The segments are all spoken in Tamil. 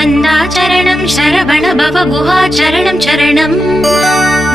ஸ்கந்தாச்சரணம் சரவண பவ குஹாச்சரணம் சரணம்.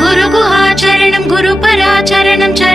குரு குஹாச்சரணம் குரு பராச்சரணம் சரணம்.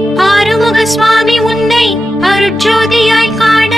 ஆறுமுக சுவாமி உன்னை அருட்ஜோதியாய் காண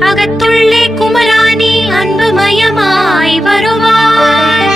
அகத்துள்ளே குமராணி அன்புமயமாய் வருவாய்.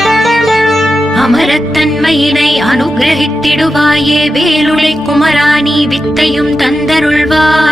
அமரத்தன்மையினை அனுகிரகித்திடுவாயே வேலுடை குமராணி வித்தையும் தந்தருள்வாய்.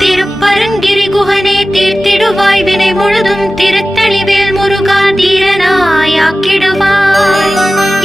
திருப்பரங்கிரி குகனே தீர்த்திடுவாய் வினை முழுதும் திருத்தணிவேல் முருகா தீரனாயாக்கிடுவாய்.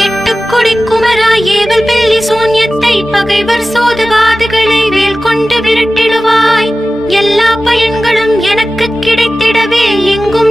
எட்டு கொடி குமரா ஏவல் பெல்லி சூன்யத்தை பகைவர் சோதுவாதுகளை வேல் கொண்டு விரட்டிடுவாய். எல்லா பயன்களும் எனக்கு கிடைத்திடவே எங்கும்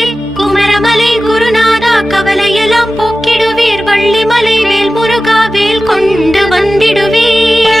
குமரமலை குருநாதா கவலையெல்லாம் போக்கிடுவீர். வள்ளிமலை வேல் முருகா வேல் கொண்டு வந்திடுவீர்.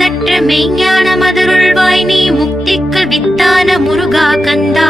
மதற்ற மெய்ஞான மதுருள்வாய் நீ முக்திக்கு வித்தான முருகா கந்தா.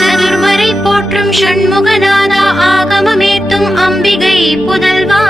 சதுர்மறை போற்றும் ஷண்முகநாதா ஆகமமேத்தும் அம்பிகை புதல்வா.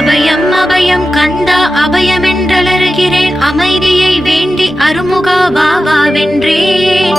அபயம் அபயம் கந்தா அபயமென்றலருகிறேன். அமைதியை வேண்டி அருமுகா வாவா வா வென்றேன்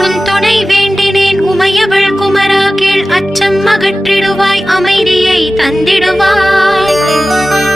உன் துணை வேண்டினேன் உமையவள் குமரா கீழ் அச்சம் அகற்றிடுவாய் அமைதியை தந்திடுவாய்.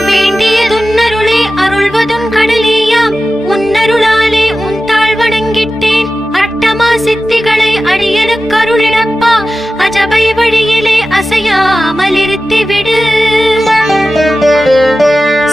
வேண்டியதுன்னருளே அருள்வதும் கடலேயாம். உன்னருளாலே உன் தாழ் வணங்கிட்டேன் அட்டமா சித்திகளை அடியனுக்கு அருளிடப்பா அஜபை வழியிலே அசையாமல் இருத்திவிடு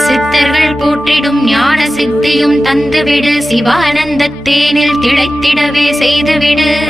சித்தர்கள் போற்றிடும் ஞான சித்தியும் தந்துவிடு. சிவானந்த தேனில் திளைத்திடவே செய்துவிடு.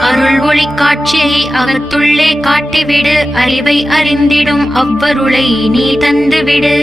அருள் ஒளி காட்சியை அகத்துள்ளே காட்டிவிடு. அறிவை அறிந்திடும் அவ்வருளை நீ தந்துவிடு.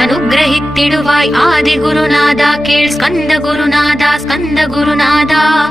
அனுகிரகித்திடுவாய் ஆதி குருநாதா கேள் ஸ்கந்த குருநாதா ஸ்கந்த குருநாதா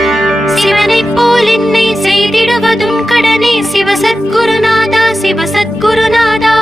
சிவனைப் போல் என்னை செய்திடுவதும் கடனே சிவசத்குருநாதா சிவசத்குருநாதா.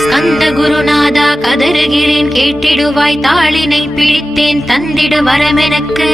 ஸ்கந்த குருநாதா கதறுகிறேன் கேட்டிடுவாய் தாளினை பிடித்தேன் தந்திடு வரமெனக்கு.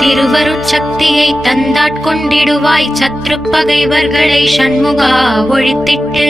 திருவருட்சக்தியை தந்தாட்கொண்டிடுவாய் சத்ரு பகைவர்களை சண்முகா ஒழித்திட்டு.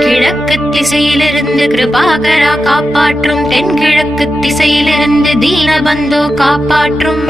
கிழக்கு திசையிலிருந்து கிருபாகரா காப்பாற்றும் தென்கிழக்கு திசையிலிருந்து தீனபந்தோ காப்பாற்றும்.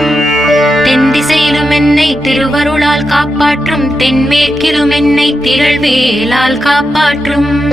தென் திசையிலும் என்னை திருவருளால் காப்பாற்றும் தென்மேற்கிலும் என்னை திரள்வேலால் காப்பாற்றும்.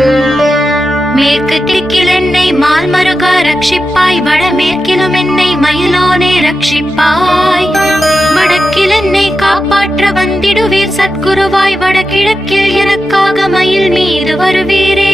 மேற்கு திக்கில் என்னை மால்மருகா ரட்சிப்பாய் வடமேற்கிலும் என்னை மயிலோனே ரட்சிப்பாய். வடக்கில் என்னை காப்பாற்ற வந்திடுவீர் சத்குருவாய் வடகிழக்கில் எனக்காக மயில் மீது வருவீரே.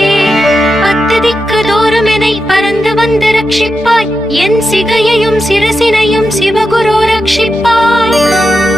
பத்து தோறும் என்னை பறந்து வந்து ரட்சிப்பாய் என் சிகையையும் சிரசினையும் சிவகுரோர ரட்சிப்பாய்.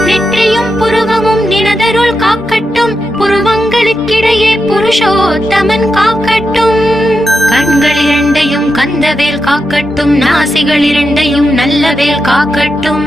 நெற்றியும் புருவமும் நினதருள் காக்கட்டும். புருவங்களுக்கிடையே புருஷோத்தமன் காக்கட்டும். கண்கள் இரண்டையும் கந்தவேல் காக்கட்டும். நாசிகள் இரண்டையும் நல்லவேல் காக்கட்டும்.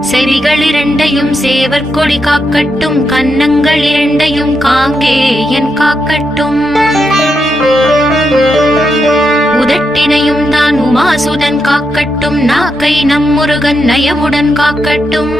செவிகள் இரண்டையும் சேவற்கொடி காக்கட்டும். கன்னங்கள் இரண்டையும் காங்கேயன் காக்கட்டும். உதட்டினையும் தான் உமாசுதன் காக்கட்டும். நாக்கை நம் முருகன் நயமுடன் காக்கட்டும்.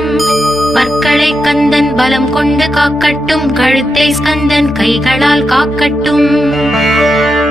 பற்களை கந்தன் பலம் கொண்டு காக்கட்டும். கழுத்தை ஸ்கந்தன் கைகளால் காக்கட்டும்.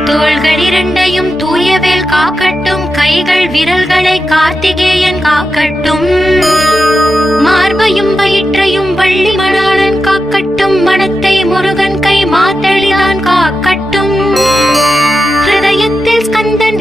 தோள்கள் இரண்டையும் தூயவேல் காக்கட்டும். கைகள் விரல்களை கார்த்திகேயன் காக்கட்டும். மார்பையும் வயிற்றையும் வள்ளி மணாளன் காக்கட்டும். மனத்தை முருகன் கை மாத்தளிதான் காக்கட்டும்.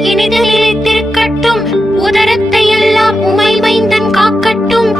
இனிதலில் திருக்கட்டும் உதரத்தை எல்லாம் உமை மைந்தன் காக்கட்டும்.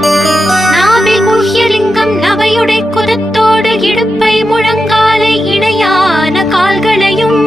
நாபி குஹ்யலிங்கம் நவையுடை குதத்தோடு இடுப்பை முழங்காலை இணையான கால்களையும்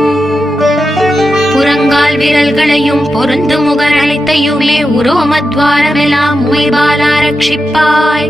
புறங்கால் விரல்களையும் பொருந்து முகரலைத்தையுமே உரோமத்வாரமெல்லாம் உமைபாலாரட்சிப்பாய்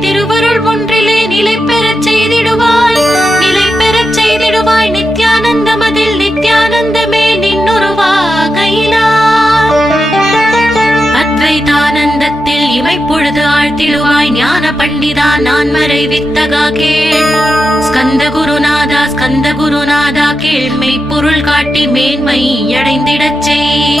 காட்டி மேன்மை அடைந்திடச் செய்.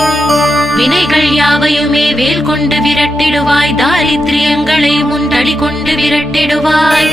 வினைகள் யாவையுமே வேல் கொண்டு விரட்டிடுவாய். தாரித்ரியங்களை முண்டடி கொண்டு விரட்டிடுவாய்.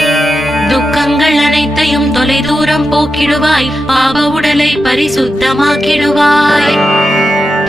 துக்கங்கள் அனைத்தையும் தொலைதூரம் போக்கிடுவாய். பாவ உடலை பரிசுத்தமாக்கிடுவாய்.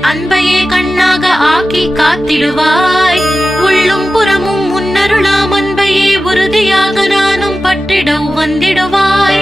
அன்பையே கண்ணாக ஆக்கி காத்திடுவாய். உள்ளும் புறமும் முன்னருளாம் அன்பையே உறுதியாக நானும் பட்டிட வந்திடுவாய்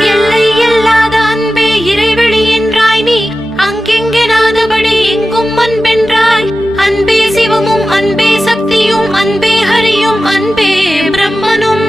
எல்லை இல்லாத அன்பே இறைவெளி என்றாய் நீ. அங்கெங்கெனாதபடி எங்கும் அன்பென்றாய். அன்பே சிவமும் அன்பே சக்தியும் அன்பே ஹரியும் அன்பே பிரம்மனும்.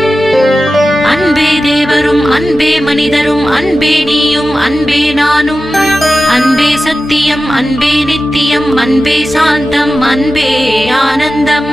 அன்பே தேவரும் அன்பே மனிதரும் அன்பே நீயும் அன்பே நானும். சத்தியம் அன்பே நித்தியம் அன்பே சாந்தம் அன்பே ஆனந்தம்.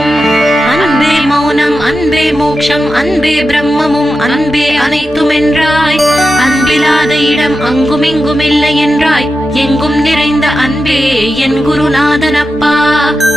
அன்பே மௌனம் அன்பே மோக்ஷம் அன்பே பிரம்மமும் அன்பே அனைத்தும் என்றாய் அன்பில்லாத இடம் அங்குமிங்கும் இல்லை என்றாய். எங்கும் நிறைந்த அன்பே என் குருநாதன் அப்பா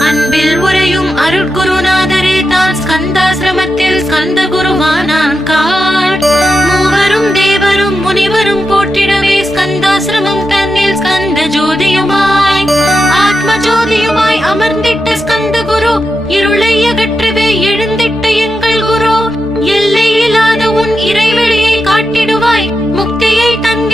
அன்பில் உரையும் அருட்குருநாதரே தான் ஸ்கந்தாசிரமத்தில் ஸ்கந்த குருவானான் காட். மூவரும் தேவரும் முனிவரும் போற்றிடவே ஸ்கந்தாசிரமம்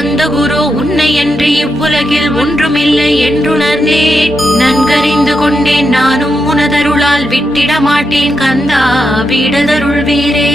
தந்த குரு உன்னை என்று இவ்வுலகில் ஒன்றுமில்லை என்றுணர்ந்தேன் நன்கறிந்து கொண்டேன் நானும் உனதருளால் விட்டிட மாட்டேன் கந்தா வீடதருள் வீரே.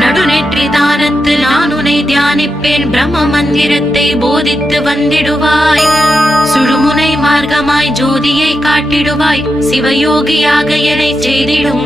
நடுநெற்றி தானத்து நான் உனை தியானிப்பேன் பிரம்ம மந்திரத்தை போதித்து வந்திடுவாய். சுழுமுனை மார்க்கமாய் ஜோதியை காட்டிடுவாய் சிவயோகியாக என்னை செய்திடும்.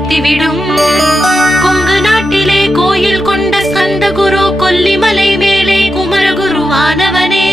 கட்டிவிடும். கொங்கு நாட்டிலே கோயில் கொண்ட ஸ்கந்த குரு கொல்லிமலை மேலே குமரகுருவானவனே.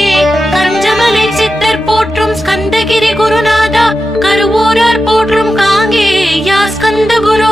கஞ்சமலை சித்தர் போற்றும் ஸ்கந்தகிரி குருநாதா கருவூரார் போற்றும் காங்கே யா ஸ்கந்த குரு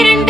அருணகிரி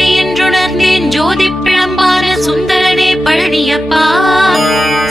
சுந்தரனே பழனியப்பா.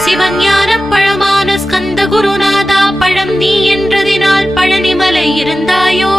சிவஞான பழமான ஸ்கந்த குருநாதா பழம் நீ என்றதினால் பழனிமலை இருந்தாயோ?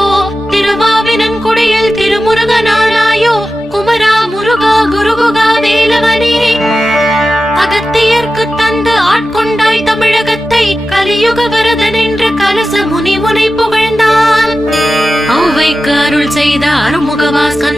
திருவாவினன் குடையில் திருமுருகனானாயோ? குமரா முருகா குருகுகா வேலவனே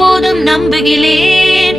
வேறொன்றை ஒருபோதும் நம்புகிறேன்.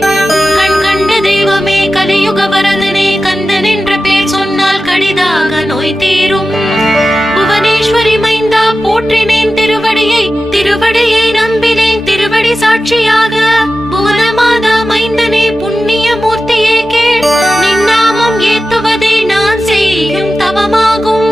கண் கண்ட தெய்வமே கலியுக வரதனே கந்தன் என்ற பேர் சொன்னால் கடிதாக நோய் தீரும். புவனேஸ்வரி மைந்தா போற்றினேன் திருவடியை திருவடியை நம்பினேன் திருவடி சாட்சியாக. புவனமாதா மைந்தனே புண்ணிய மூர்த்தியே கேள். நின்னாமம் ஏத்துவதே நான் செய்யும் தவமாகும்.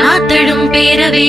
நாத்தழும் பேரவே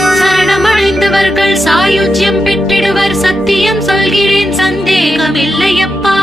ஆண்டவர்கள் சாயுஜ்யம் பெற்றிடுவர். சத்தியம் சொல்கிறேன் சந்தேகம் இல்லையப்பா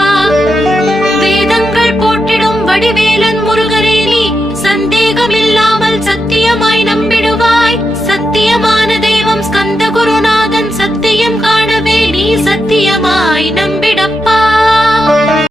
வேதங்கள் போட்டிடும் வடிவேலன் முருகரே நீ. சந்தேகம் இல்லாமல் சத்தியமாய் நம்பிடுவாய். சத்தியமான தெய்வம் ஸ்கந்த குருநாதன் சத்தியம் காணவே நீ சத்தியமாய் நம்பி